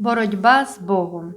Боротьба з Богом.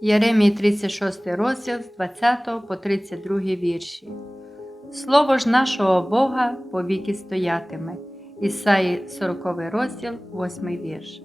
Єремії 36 розділ з 20 по 32 вірші. Слово ж нашого Бога повіки стоятиме. Ісаї 40 розділ, 8 вірш.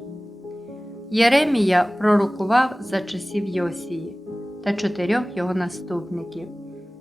Єремія пророкував за часів Йосії та чотирьох його наступників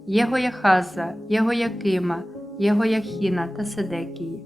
Єгояхаза, Єгоякима, Єгояхіна та Седекії.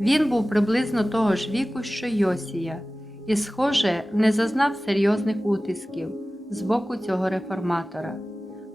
Він був приблизно того ж віку, що Йосія, і, схоже, не зазнав серйозних утисків з боку цього реформатора.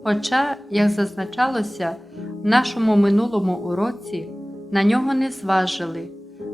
Хоча, як зазначалося в нашому минулому уроці, на нього не зважили,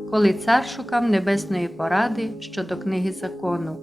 коли цар шукав небесної поради щодо книги закону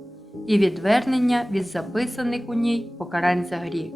і відвернення від записаних у ній покарань за гріх.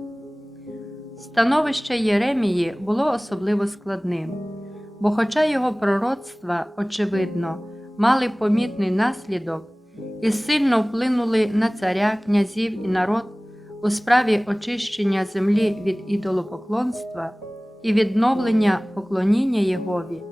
Становище Єремії було особливо складним, бо, хоча його пророцтва, очевидно, мали помітний наслідок і сильно вплинули на царя, князів і народ у справі очищення землі від ідолопоклонства і відновлення поклоніння Єгові,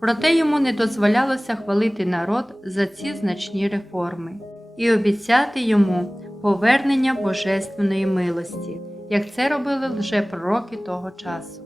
проте йому не дозволялося хвалити народ за ці значні реформи і обіцяти йому повернення божественної милості, як це робили лжепророки того часу.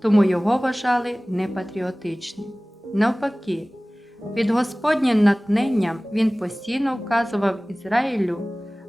Тому його вважали непатріотичним. Навпаки, під Господнім натненням він постійно вказував Ізраїлю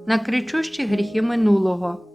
на кричущі гріхи минулого,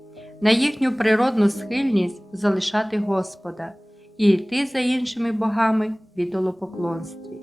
на їхню природну схильність залишати Господа і йти за іншими богами в ідолопоклонстві.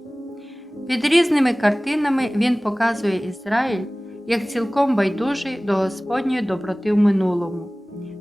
Під різними картинами він показує Ізраїль як цілком байдужий до Господньої доброти в минулому,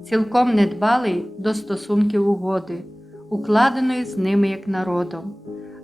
цілком недбалий до стосунків угоди, укладеної з ними як народом,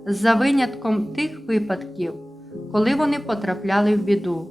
за винятком тих випадків, коли вони потрапляли в біду,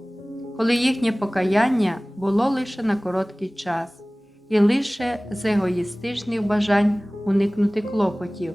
коли їхнє покаяння було лише на короткий час і лише з егоїстичних бажань уникнути клопотів,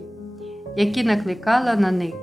які накликала на них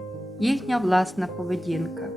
їхня власна поведінка.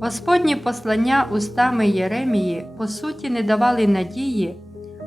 Господні послання устами Єремії по суті не давали надії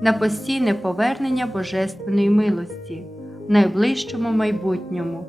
на постійне повернення Божественної милості в найближчому майбутньому,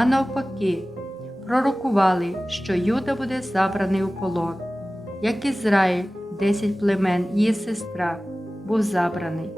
а навпаки, пророкували, що Юда буде забраний у полон, як Ізраїль, десять племен, її сестра, був забраний.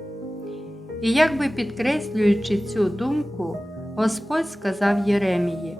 І якби підкреслюючи цю думку, Господь сказав Єремії: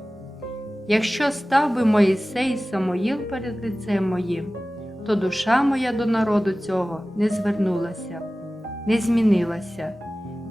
Якщо став би Моїсей Самоїл перед лицем моїм, то душа моя до народу цього не звернулася, не змінилася,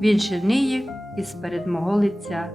віджени їх із перед мого лиця.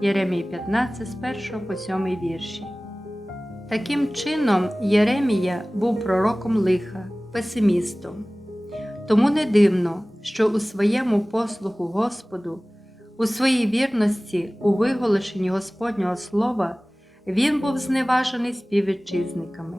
Єремії 15 з 1 по 7 вірші. Таким чином, Єремія був пророком лиха, песимістом. Тому не дивно, що у своєму послуху Господу, у своїй вірності, у виголошенні Господнього Слова, він був зневажений співвітчизниками,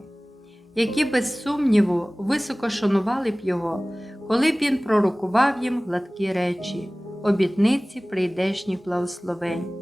які, без сумніву, високо шанували б його, коли б він пророкував їм гладкі речі, обітниці прийдешніх благословень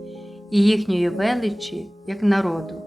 і їхньої величі як народу.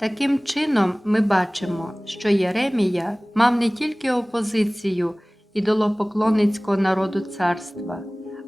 Таким чином, ми бачимо, що Єремія мав не тільки опозицію ідолопоклонницького народу царства,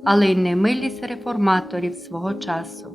але й немилість реформаторів свого часу,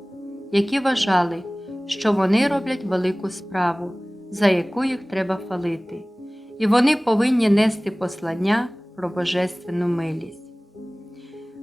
які вважали, що вони роблять велику справу, за яку їх треба хвалити, і вони повинні нести послання про божественну милість.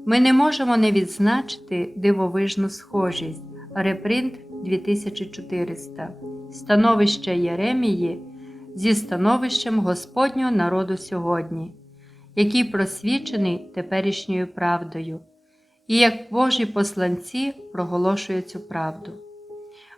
Ми не можемо не відзначити дивовижну схожість. Репринт 2400, становище Єремії зі становищем Господнього народу сьогодні, який просвічений теперішньою правдою, і як Божі посланці проголошують цю правду.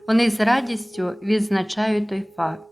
Вони з радістю відзначають той факт,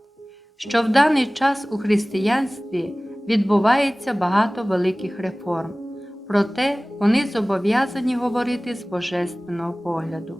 що в даний час у християнстві відбувається багато великих реформ, проте вони зобов'язані говорити з божественного погляду.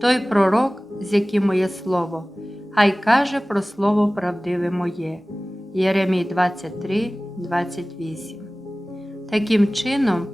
Той пророк, з яким моє слово, хай каже про слово правдиве моє. Єремій 23, 28. Таким чином,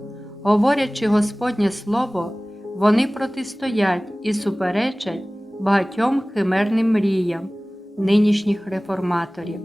говорячи Господнє Слово, вони протистоять і суперечать багатьом химерним мріям нинішніх реформаторів,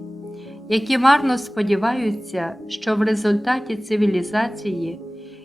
які марно сподіваються, що в результаті цивілізації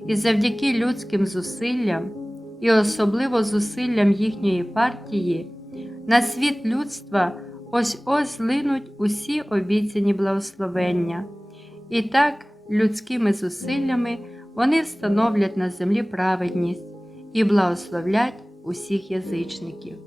і завдяки людським зусиллям, і особливо зусиллям їхньої партії, на світ людства ось ось злинуть усі обіцяні благословення. І так, людськими зусиллями вони встановлять на землі праведність і благословлять усіх язичників.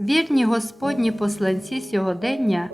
Вірні Господні посланці сьогодення,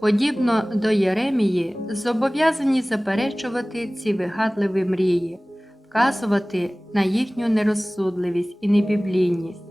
подібно до Єремії, зобов'язані заперечувати ці вигадливі мрії, вказувати на їхню нерозсудливість і небіблійність,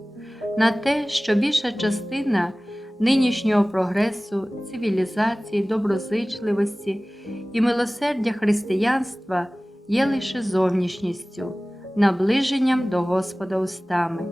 на те, що більша частина нинішнього прогресу, цивілізації, доброзичливості і милосердя християнства є лише зовнішністю, наближенням до Господа устами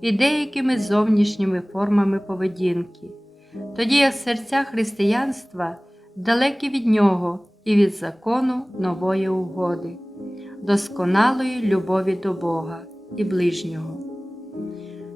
і деякими зовнішніми формами поведінки, тоді як серця християнства далекі від нього і від закону нової угоди, досконалої любові до Бога і ближнього.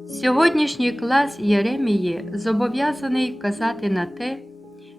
Сьогоднішній клас Єремії зобов'язаний вказати на те,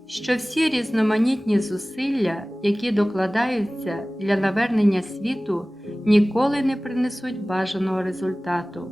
що всі різноманітні зусилля, які докладаються для навернення світу, ніколи не принесуть бажаного результату.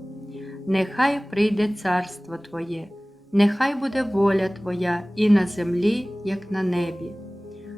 Нехай прийде царство Твоє, нехай буде воля Твоя і на землі, як на небі.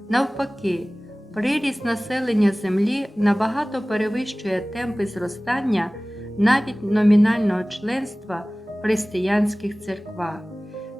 Навпаки, приріст населення землі набагато перевищує темпи зростання навіть номінального членства в християнських церквах.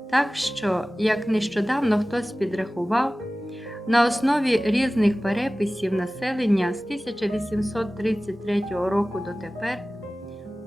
Так що, як нещодавно хтось підрахував, на основі різних переписів населення з 1833 року дотепер,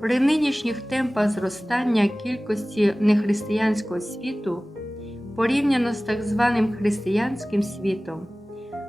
при нинішніх темпах зростання кількості нехристиянського світу порівняно з так званим християнським світом,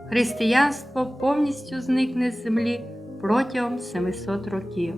християнство повністю зникне з землі протягом 700 років.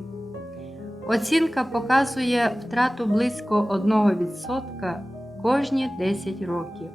Оцінка показує втрату близько 1% кожні 10 років.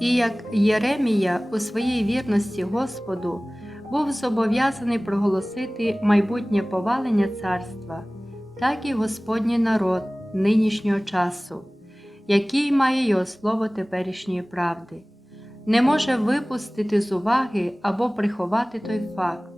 І як Єремія у своїй вірності Господу був зобов'язаний проголосити майбутнє повалення царства, так і Господній народ нинішнього часу, який має його слово теперішньої правди, не може випустити з уваги або приховати той факт,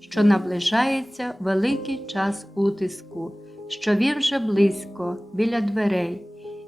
що наближається великий час утиску, що він вже близько біля дверей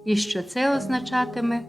і що це означатиме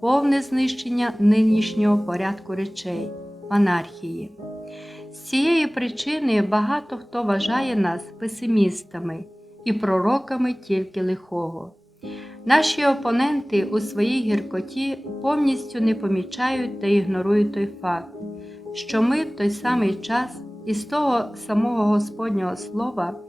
повне знищення нинішнього порядку речей, анархії. З цієї причини багато хто вважає нас песимістами і пророками тільки лихого. Наші опоненти у своїй гіркоті повністю не помічають та ігнорують той факт, що ми в той самий час із того самого Господнього Слова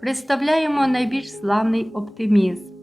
представляємо найбільш славний оптимізм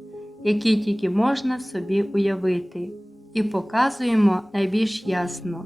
які тільки можна собі уявити, і показуємо найбільш ясно,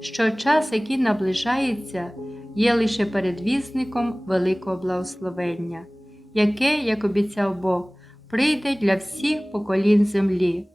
що час, який наближається, є лише передвісником великого благословення, яке, як обіцяв Бог, прийде для всіх поколінь землі,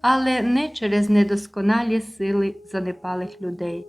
але не через недосконалі сили занепалих людей,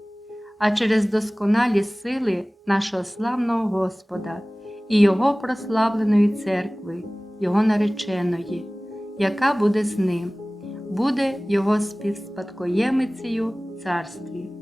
а через досконалі сили нашого славного Господа і Його прославленої церкви, Його нареченої яка буде з ним, буде його співспадкоємицею в царстві.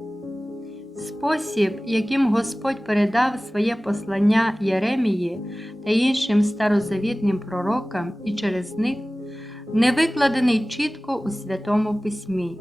Спосіб, яким Господь передав своє послання Єремії та іншим старозавітнім пророкам і через них, не викладений чітко у Святому Письмі,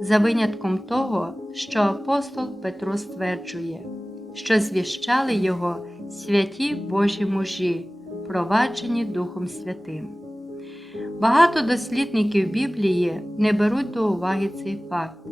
за винятком того, що апостол Петро стверджує, що звіщали його святі Божі мужі, проваджені Духом Святим. Багато дослідників Біблії не беруть до уваги цей факт,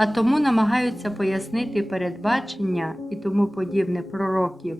а тому намагаються пояснити передбачення і тому подібне пророків,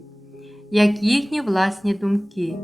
як їхні власні думки,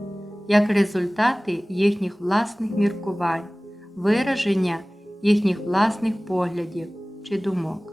як результати їхніх власних міркувань, вираження їхніх власних поглядів чи думок.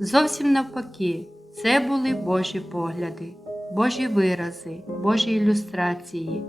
Зовсім навпаки, це були Божі погляди, Божі вирази, Божі ілюстрації.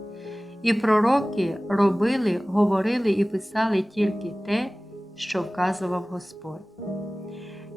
І пророки робили, говорили і писали тільки те, що вказував Господь.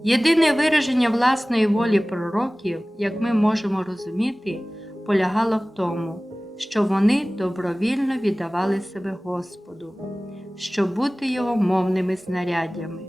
Єдине вираження власної волі пророків, як ми можемо розуміти, полягало в тому, що вони добровільно віддавали себе Господу, щоб бути його мовними знаряддями.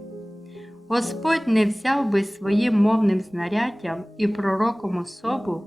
Господь не взяв би своїм мовним знаряддям і пророком особу,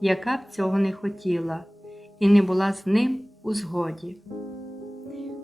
яка б цього не хотіла, і не була з ним у згоді.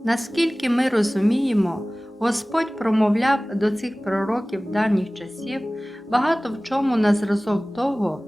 Наскільки ми розуміємо, Господь промовляв до цих пророків давніх часів багато в чому на зразок того,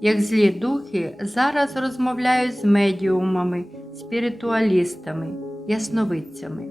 як злі духи зараз розмовляють з медіумами, спіритуалістами, ясновидцями.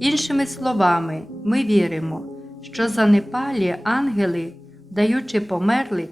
Іншими словами, ми віримо, що занепалі ангели, даючи померлих,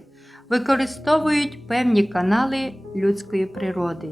використовують певні канали людської природи,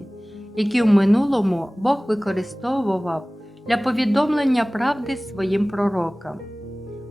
які в минулому Бог використовував для повідомлення правди своїм пророкам.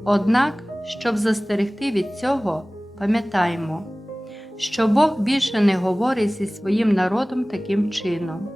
Однак, щоб застерегти від цього, пам'ятаємо, що Бог більше не говорить зі своїм народом таким чином,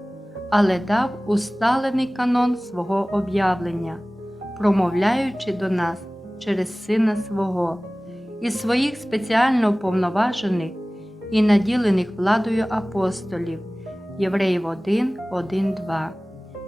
але дав усталений канон свого об'явлення, промовляючи до нас через Сина свого і своїх спеціально уповноважених і наділених владою апостолів Євреїв 1, 1, 2.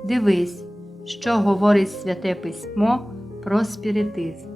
Дивись, що говорить Святе Письмо про спіритизм.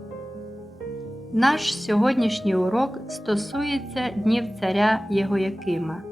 Наш сьогоднішній урок стосується днів царя Єгоякима,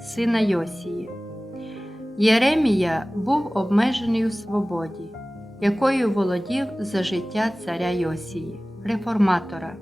сина Йосії. Єремія був обмежений у свободі, якою володів за життя царя Йосії, реформатора.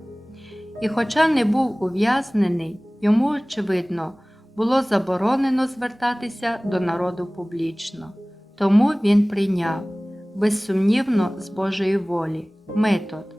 І, хоча не був ув'язнений, йому, очевидно, було заборонено звертатися до народу публічно, тому він прийняв, безсумнівно, з Божої волі, метод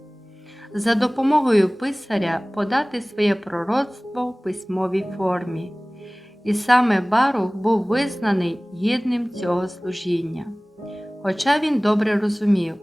за допомогою писаря подати своє пророцтво в письмовій формі. І саме Барух був визнаний гідним цього служіння. Хоча він добре розумів,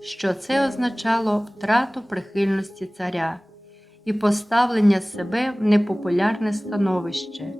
що це означало втрату прихильності царя і поставлення себе в непопулярне становище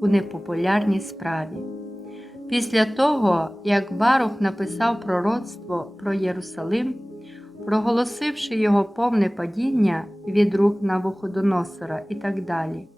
у непопулярній справі. Після того, як Барух написав пророцтво про Єрусалим, проголосивши його повне падіння від рук Навуходоносора і так далі,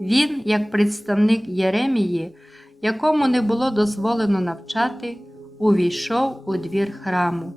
він, як представник Єремії, якому не було дозволено навчати, увійшов у двір храму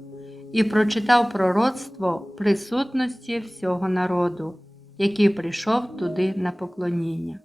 і прочитав пророцтво присутності всього народу, який прийшов туди на поклоніння.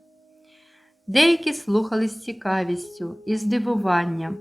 Деякі слухали з цікавістю і здивуванням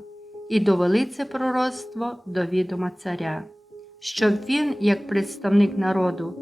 і довели це пророцтво до відома царя, щоб він, як представник народу,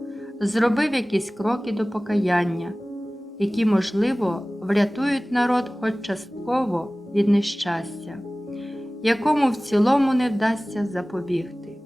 зробив якісь кроки до покаяння, які, можливо, врятують народ хоч частково від нещастя, якому в цілому не вдасться запобігти.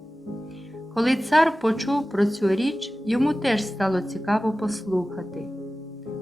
Коли цар почув про цю річ, йому теж стало цікаво послухати.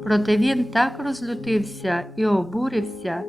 Проте він так розлютився і обурився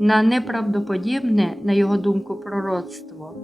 на неправдоподібне, на його думку, пророцтво,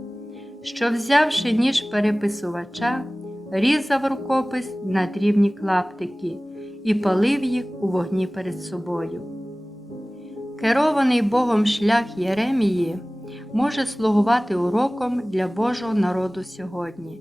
що, взявши ніж переписувача, різав рукопис на дрібні клаптики і палив їх у вогні перед собою. Керований Богом шлях Єремії може слугувати уроком для Божого народу сьогодні,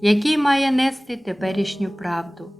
який має нести теперішню правду.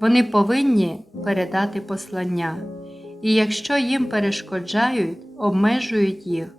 Вони повинні передати послання, і якщо їм перешкоджають, обмежують їх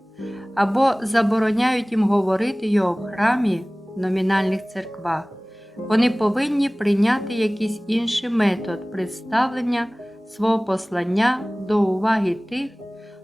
або забороняють їм говорити його в храмі в номінальних церквах, вони повинні прийняти якийсь інший метод представлення свого послання до уваги тих,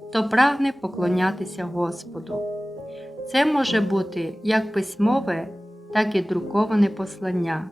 хто прагне поклонятися Господу. Це може бути як письмове, так і друковане послання.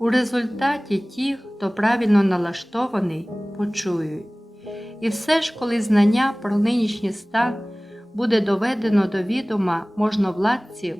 У результаті ті, хто правильно налаштований, почують. І все ж, коли знання про нинішній стан буде доведено до відома можновладців,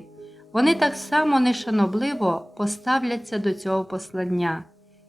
вони так само нешанобливо поставляться до цього послання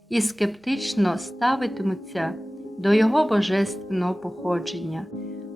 і скептично ставитимуться до його божественного походження.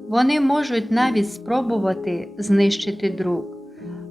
Вони можуть навіть спробувати знищити друк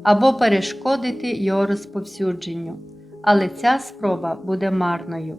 або перешкодити його розповсюдженню але ця спроба буде марною,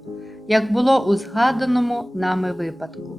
як було у згаданому нами випадку.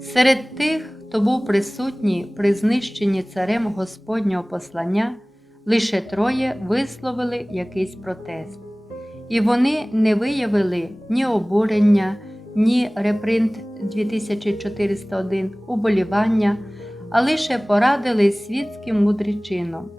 Серед тих, хто був присутній при знищенні царем Господнього послання, лише троє висловили якийсь протест, і вони не виявили ні обурення, ні репринт 2401 уболівання, а лише порадили світським мудричином,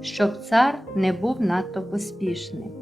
щоб цар не був надто поспішним.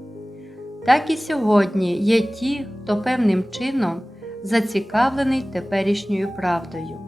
Так і сьогодні є ті, хто певним чином зацікавлений теперішньою правдою,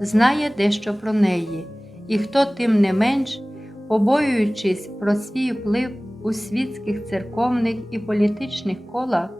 знає дещо про неї, і хто тим не менш, побоюючись про свій вплив у світських церковних і політичних колах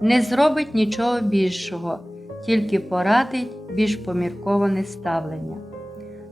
не зробить нічого більшого, тільки порадить більш помірковане ставлення.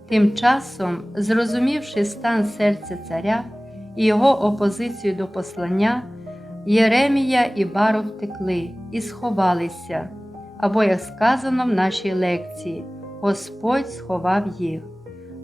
Тим часом, зрозумівши стан серця царя і його опозицію до послання, Єремія і Бару втекли і сховалися, або, як сказано в нашій лекції, Господь сховав їх,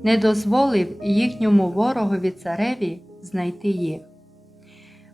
не дозволив їхньому ворогові цареві знайти їх.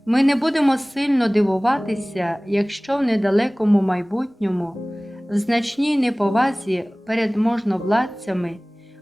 Ми не будемо сильно дивуватися, якщо в недалекому майбутньому, в значній неповазі перед можновладцями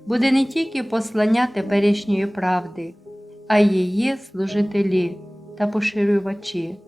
буде не тільки послання теперішньої правди, а й її служителі та поширювачі.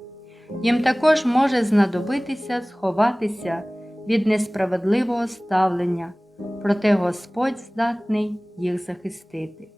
Їм також може знадобитися сховатися від несправедливого ставлення, проте Господь здатний їх захистити.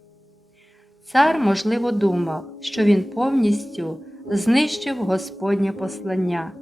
Цар, можливо, думав, що він повністю знищив Господнє послання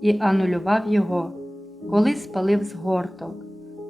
і анулював його, коли спалив згорток,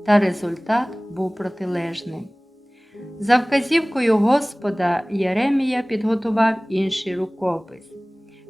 та результат був протилежним. За вказівкою Господа Єремія підготував інший рукопис,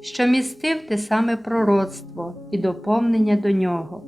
що містив те саме пророцтво і доповнення до нього.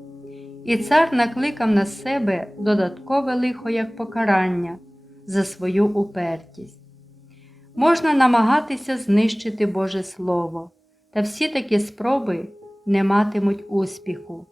І цар накликав на себе додаткове лихо як покарання за свою упертість. Можна намагатися знищити Боже Слово, та всі такі спроби не матимуть успіху.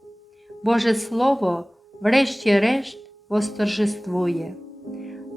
Боже Слово, врешті-решт, восторжествує.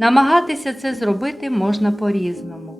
Намагатися це зробити можна по-різному.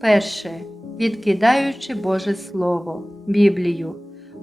Перше, відкидаючи Боже Слово, Біблію,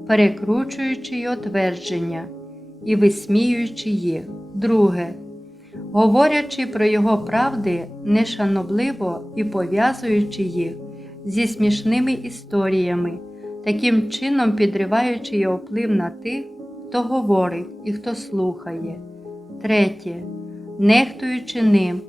перекручуючи його твердження і висміюючи їх. Друге, говорячи про його правди нешанобливо і пов'язуючи їх зі смішними історіями, таким чином підриваючи його вплив на тих, хто говорить і хто слухає. Третє, нехтуючи ним,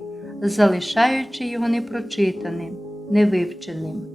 залишаючи його непрочитаним, невивченим.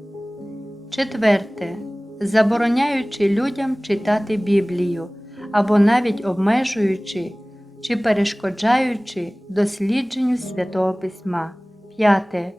Четверте, забороняючи людям читати Біблію або навіть обмежуючи чи перешкоджаючи дослідженню Святого Письма. П'яте.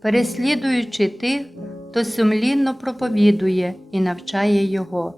Переслідуючи тих, хто сумлінно проповідує і навчає Його,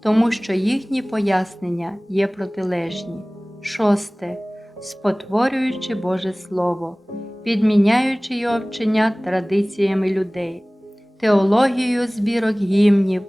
тому що їхні пояснення є протилежні. Шосте. Спотворюючи Боже Слово, підміняючи його вчення традиціями людей, теологією збірок гімнів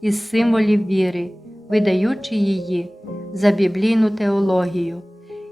і символів віри, видаючи її за біблійну теологію.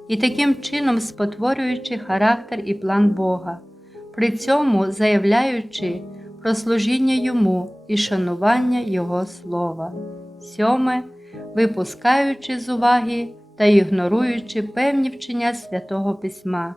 І таким чином спотворюючи характер і план Бога, при цьому заявляючи про служіння Йому і шанування Його слова. Сьоме, випускаючи з уваги та ігноруючи певні вчення Святого Письма,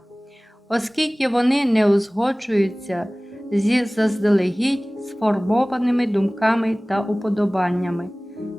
оскільки вони не узгоджуються зі заздалегідь сформованими думками та уподобаннями,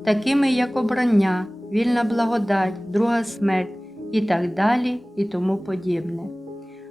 такими як обрання, вільна благодать, друга смерть і так далі і тому подібне.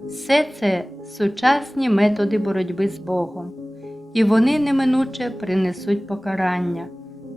Все це сучасні методи боротьби з Богом, і вони неминуче принесуть покарання,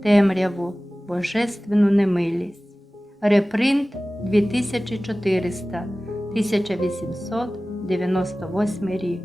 темряву, божественну немилість. Репринт 2400 1898 рік.